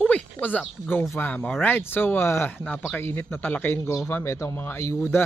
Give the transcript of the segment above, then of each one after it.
Uy, what's up, GoFam? Alright, so uh, napakainit na talakayin GoFam itong mga ayuda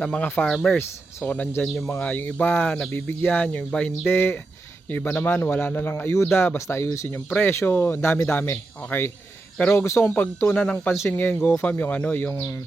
ng mga farmers. So nandyan yung mga yung iba nabibigyan, yung iba hindi. Yung iba naman wala na lang ayuda, basta ayusin yung presyo, dami-dami. Okay. Pero gusto kong pagtunan ng pansin ngayon GoFam yung ano, yung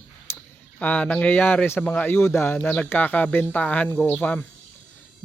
ah, nangyayari sa mga ayuda na nagkakabentahan GoFam.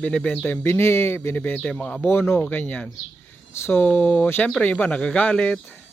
Binibenta yung binhi, binibenta yung mga abono, ganyan. So, syempre iba nagagalit,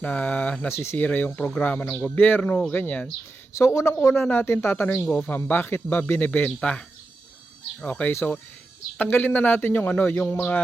na nasisira yung programa ng gobyerno, ganyan. So, unang-una natin tatanungin GoFam, bakit ba binebenta? Okay, so tanggalin na natin yung ano, yung mga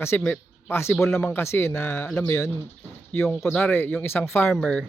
kasi may possible naman kasi na alam mo yun, yung kunwari, yung isang farmer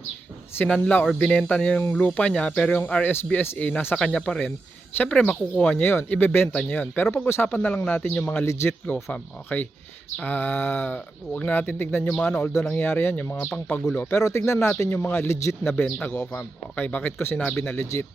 sinanla or binenta niya yung lupa niya pero yung RSBSA nasa kanya pa rin. Syempre makukuha niya yun, ibebenta niya yun. Pero pag-usapan na lang natin yung mga legit GoFam. Okay. Ah, huwag na natin tignan yung mga ano, although nangyari yan, yung mga pangpagulo. Pero tignan natin yung mga legit na benta GoFam. Okay, bakit ko sinabi na legit?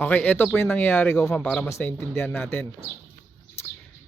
Okay, ito po yung nangyayari GoFam para mas naintindihan natin.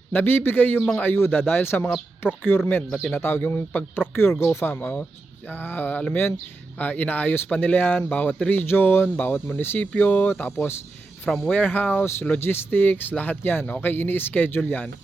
Nabibigay yung mga ayuda dahil sa mga procurement na tinatawag yung pag-procure GoFam. Oh. Ah, alam mo yun, ah, inaayos pa nila yan, bawat region, bawat munisipyo, tapos from warehouse, logistics, lahat yan. Okay, ini-schedule yan.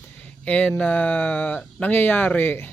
And ah, nangyayari,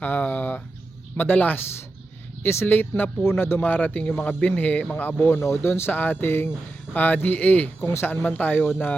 ah, madalas, is late na po na dumarating yung mga binhe, mga abono doon sa ating ah, DA kung saan man tayo na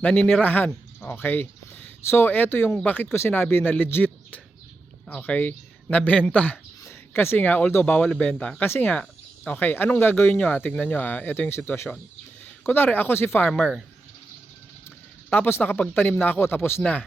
naninirahan. Okay. So, eto yung bakit ko sinabi na legit. Okay. Na benta. Kasi nga, although bawal ibenta. Kasi nga, okay, anong gagawin nyo ha? Tignan nyo ha. Ito yung sitwasyon. Kunwari, ako si farmer. Tapos nakapagtanim na ako, tapos na.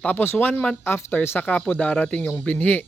Tapos one month after, saka po darating yung binhi.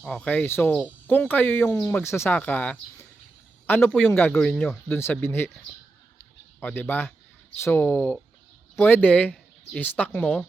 Okay, so kung kayo yung magsasaka, ano po yung gagawin nyo dun sa binhi? O, ba? So, pwede i-stock mo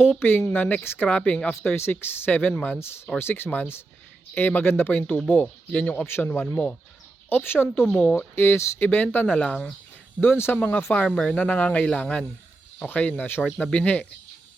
hoping na next cropping after 6 7 months or 6 months eh maganda pa yung tubo. Yan yung option 1 mo. Option 2 mo is ibenta na lang doon sa mga farmer na nangangailangan. Okay, na short na binhi.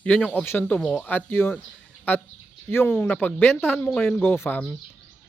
Yun yung option 2 mo at yung at yung napagbentahan mo ngayon GoFam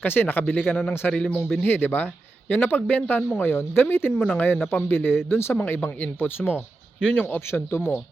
kasi nakabili ka na ng sarili mong binhi, 'di ba? Yung napagbentahan mo ngayon, gamitin mo na ngayon na pambili dun sa mga ibang inputs mo. Yun yung option 2 mo.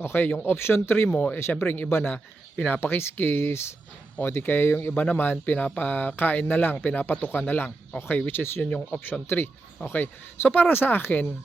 Okay, yung option 3 mo, eh syempre yung iba na pinapakis-kis, o di kaya yung iba naman pinapakain na lang, pinapatukan na lang. Okay, which is yun yung option 3. Okay. So para sa akin,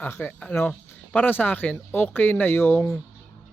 okay, ano, para sa akin, okay na yung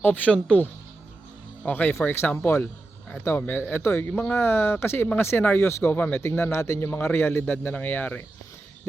option 2. Okay, for example, ito, ito, yung mga, kasi yung mga scenarios ko pa, may, tingnan natin yung mga realidad na nangyayari.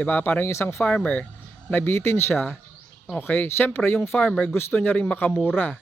ba Parang yung isang farmer, nabitin siya, okay, syempre yung farmer gusto niya ring makamura.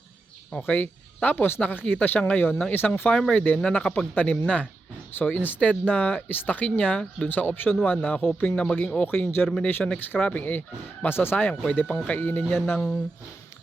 Okay, tapos nakakita siya ngayon ng isang farmer din na nakapagtanim na. So instead na istakin niya dun sa option 1 na hoping na maging okay yung germination next cropping, eh masasayang, pwede pang kainin niya ng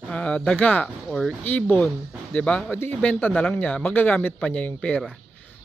ah, daga or ibon, 'di ba? O di ibenta na lang niya, magagamit pa niya yung pera.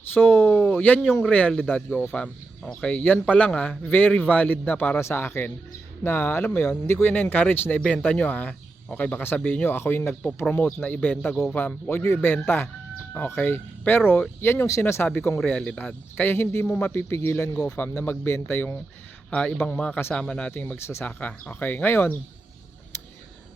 So, yan yung realidad go fam. Okay, yan pa lang ah, very valid na para sa akin na alam mo yon, hindi ko in-encourage na ibenta nyo ha. Okay, baka sabihin nyo, ako yung nagpo-promote na ibenta go fam. Huwag nyo ibenta. Okay, pero yan yung sinasabi kong realidad. Kaya hindi mo mapipigilan go fam na magbenta yung ah, ibang mga kasama nating magsasaka. Okay, ngayon,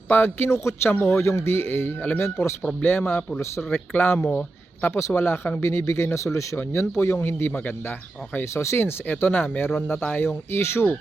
pag kinukutsa mo yung DA, alam mo yun, puros problema, puros reklamo, tapos wala kang binibigay na solusyon, yun po yung hindi maganda. Okay, so since eto na, meron na tayong issue,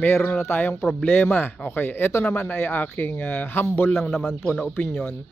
meron na tayong problema, okay, eto naman ay aking ah, humble lang naman po na opinion,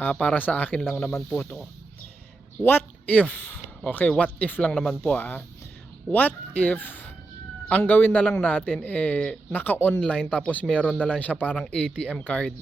ah, para sa akin lang naman po to. What if, okay, what if lang naman po ah, what if ang gawin na lang natin eh naka-online tapos meron na lang siya parang ATM card.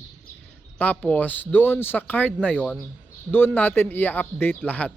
Tapos doon sa card na yon, doon natin i-update lahat.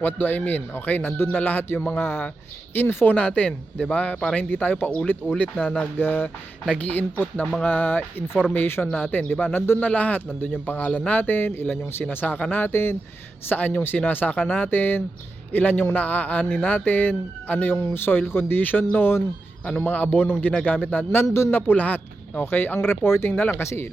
What do I mean? Okay, nandun na lahat yung mga info natin, 'di ba? Para hindi tayo paulit-ulit na nag uh, nag-i-input ng mga information natin, 'di ba? Nandun na lahat, nandun yung pangalan natin, ilan yung sinasaka natin, saan yung sinasaka natin, ilan yung naaani natin, ano yung soil condition noon, anong mga abonong ginagamit natin, nandun na po lahat. Okay, ang reporting na lang kasi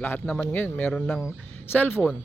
lahat naman ngayon meron ng cellphone.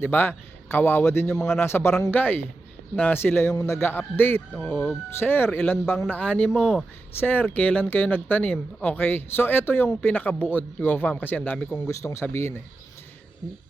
'Di ba? Kawawa din yung mga nasa barangay na sila yung nag update O, sir, ilan bang naani mo? Sir, kailan kayo nagtanim? Okay. So, ito yung pinakabuod, GoFam, kasi ang dami kong gustong sabihin eh.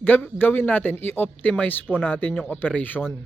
Gaw- gawin natin, i-optimize po natin yung operation.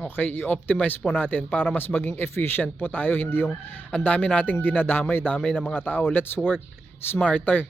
Okay, i-optimize po natin para mas maging efficient po tayo. Hindi yung ang dami nating dinadamay, damay ng mga tao. Let's work smarter.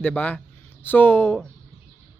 'di ba? So,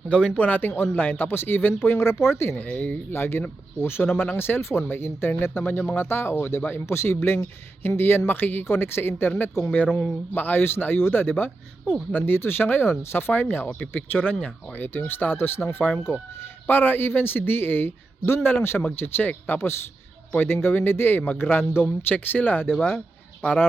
gawin po nating online tapos even po yung reporting eh lagi na, uso naman ang cellphone may internet naman yung mga tao 'di ba? Imposibleng hindi yan makikiconnect sa internet kung merong maayos na ayuda 'di ba? Oh nandito siya ngayon sa farm niya o pipicturean niya. O ito yung status ng farm ko. Para even si DA doon na lang siya magche-check tapos pwedeng gawin ni DA mag random check sila 'di ba para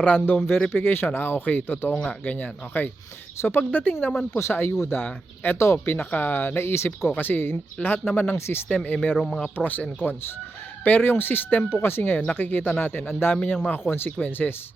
random verification ah okay totoo nga ganyan okay So pagdating naman po sa ayuda, eto pinaka naisip ko kasi lahat naman ng system eh merong mga pros and cons. Pero yung system po kasi ngayon nakikita natin ang dami niyang mga consequences.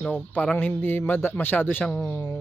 No, parang hindi masyado siyang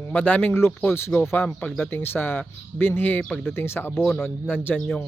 madaming loopholes go fam pagdating sa binhi, pagdating sa abono, nandyan yung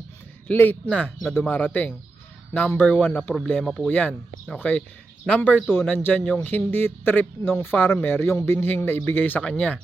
late na na dumarating. Number one na problema po yan. Okay? Number two, nandyan yung hindi trip ng farmer yung binhing na ibigay sa kanya.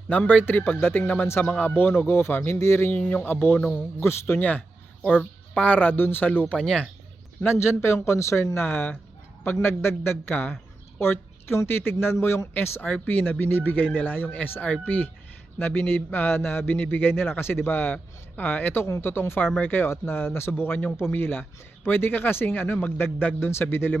Number 3, pagdating naman sa mga abono go farm, hindi rin yun yung abonong gusto niya or para dun sa lupa niya. Nandyan pa yung concern na pag nagdagdag ka or kung titignan mo yung SRP na binibigay nila, yung SRP na, binib, ah, na binibigay nila kasi 'di ba ah, ito kung totoong farmer kayo at na, nasubukan yung pumila, pwede ka kasing ano magdagdag dun sa binili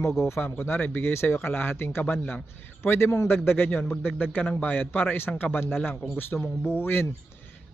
mo go farm. Kunwari bigay sa iyo kalahating kaban lang, pwede mong dagdagan yon magdagdag ka ng bayad para isang kaban na lang kung gusto mong buuin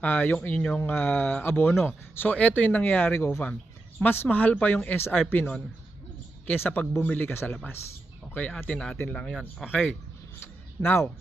ah, yung inyong ah, abono. So, eto yung nangyayari ko, fam. Mas mahal pa yung SRP nun kesa pag bumili ka sa labas. Okay, atin-atin lang yon Okay. Now,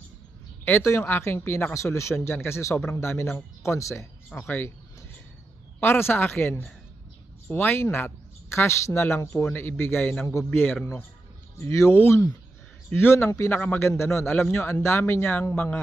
eto yung aking pinakasolusyon dyan kasi sobrang dami ng cons eh. Okay. Para sa akin, why not cash na lang po na ibigay ng gobyerno? Yun! yun ang pinakamaganda nun. Alam nyo, ang dami niyang mga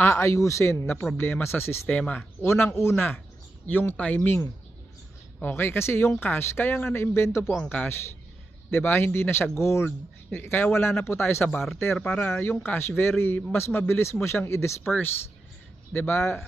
aayusin na problema sa sistema. Unang-una, yung timing. Okay, kasi yung cash, kaya nga na-invento po ang cash. 'Di ba Hindi na siya gold. Kaya wala na po tayo sa barter para yung cash very mas mabilis mo siyang i-disperse. 'Di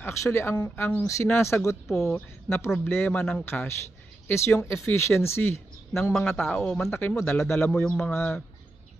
Actually ang ang sinasagot po na problema ng cash is yung efficiency ng mga tao. Mantakin mo, dala-dala mo yung mga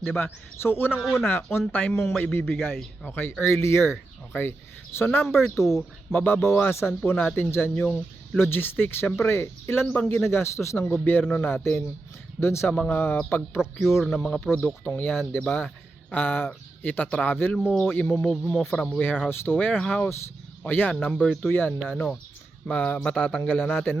'di ba? So unang-una, on time mong maibibigay. Okay, earlier. Okay. So number two, mababawasan po natin diyan yung logistics. Siyempre, ilan bang ginagastos ng gobyerno natin doon sa mga pag-procure ng mga produktong 'yan, 'di ba? Ah, ita-travel mo, i-move mo from warehouse to warehouse. O yan, number two yan na ano, ma- matatanggal na natin.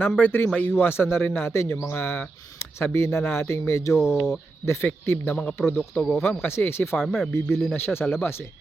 Number three, maiiwasan na rin natin yung mga sabihin na nating medyo defective na mga produkto go farm kasi si farmer bibili na siya sa labas eh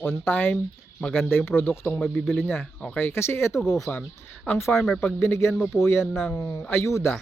on time maganda yung produktong mabibili niya okay kasi ito go farm ang farmer pag binigyan mo po yan ng ayuda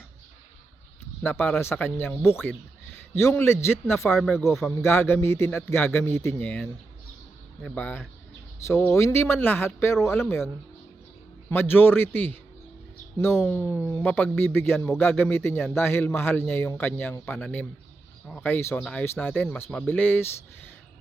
na para sa kanyang bukid yung legit na farmer go farm gagamitin at gagamitin niya yan. Ba so hindi man lahat pero alam mo yun majority nung mapagbibigyan mo, gagamitin yan dahil mahal niya yung kanyang pananim. Okay, so naayos natin, mas mabilis,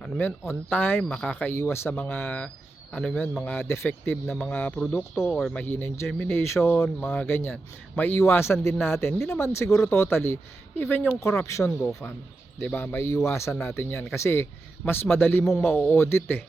ano yun, on time, makakaiwas sa mga ano yun, mga defective na mga produkto or mahinang germination, mga ganyan. Maiiwasan din natin, hindi naman siguro totally, even yung corruption go fam. 'Di ba? Maiiwasan natin 'yan kasi mas madali mong ma-audit eh.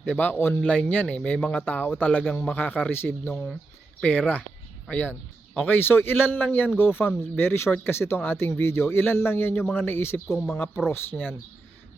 'Di ba? Online 'yan eh. May mga tao talagang makaka-receive ng pera. Ayan. Okay, so ilan lang yan GoFam? Very short kasi itong ating video. Ilan lang yan yung mga naisip kong mga pros niyan.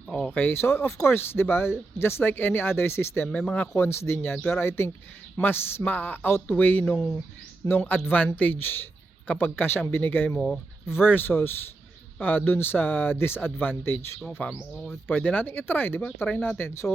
Okay, so of course, 'di ba? Just like any other system, may mga cons din 'yan. Pero I think mas ma-outweigh nung nung advantage kapag cash ang binigay mo versus uh, dun sa disadvantage. GoFam, o, pwede nating i-try, 'di ba? Try natin. So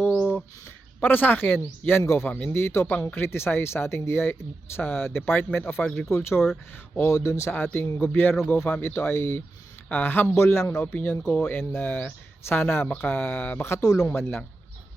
para sa akin, yan GoFam. Hindi ito pang criticize sa ating DI, sa Department of Agriculture o dun sa ating gobyerno GoFam. Ito ay ah, humble lang na opinion ko and ah, sana maka, makatulong man lang.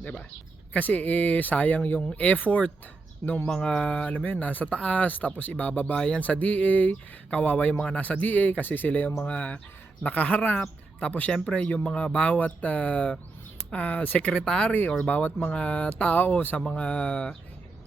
'Di ba? Kasi eh, sayang yung effort nung mga alam mo yun, nasa taas tapos ibababa yan sa DA kawawa yung mga nasa DA kasi sila yung mga nakaharap tapos syempre yung mga bawat ah, ah, secretary or bawat mga tao sa mga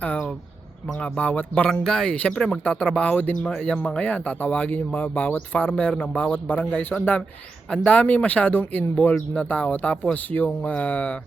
ah, mga bawat barangay. Syempre magtatrabaho din yung mga yan. Tatawagin yung mga bawat farmer ng bawat barangay. So ang dami ang dami masyadong involved na tao. Tapos yung ah,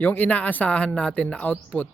yung inaasahan natin na output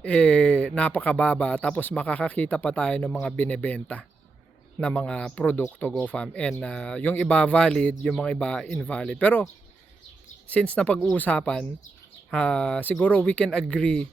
eh napakababa. Tapos makakakita pa tayo ng mga binebenta na mga produkto GoFam and ah, yung iba valid yung mga iba invalid. Pero since na pag-uusapan ah, siguro we can agree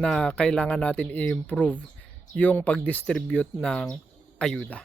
na kailangan natin i-improve yung pag-distribute ng ayuda